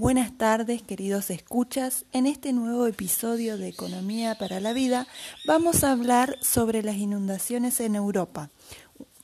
Buenas tardes, queridos escuchas. En este nuevo episodio de Economía para la Vida vamos a hablar sobre las inundaciones en Europa,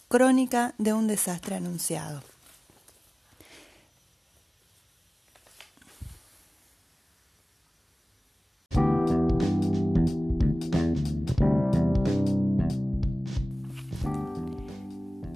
crónica de un desastre anunciado.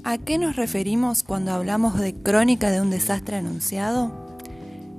¿A qué nos referimos cuando hablamos de crónica de un desastre anunciado?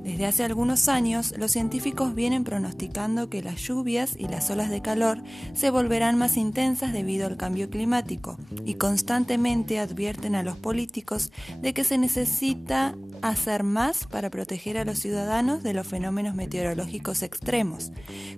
Desde hace algunos años, los científicos vienen pronosticando que las lluvias y las olas de calor se volverán más intensas debido al cambio climático y constantemente advierten a los políticos de que se necesita hacer más para proteger a los ciudadanos de los fenómenos meteorológicos extremos,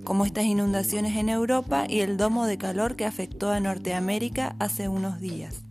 como estas inundaciones en Europa y el domo de calor que afectó a Norteamérica hace unos días.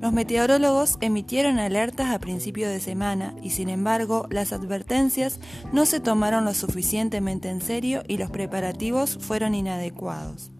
Los meteorólogos emitieron alertas a principio de semana y sin embargo las advertencias no se tomaron lo suficientemente en serio y los preparativos fueron inadecuados.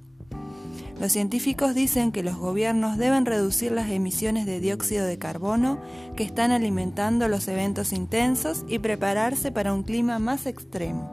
Los científicos dicen que los gobiernos deben reducir las emisiones de dióxido de carbono que están alimentando los eventos intensos y prepararse para un clima más extremo.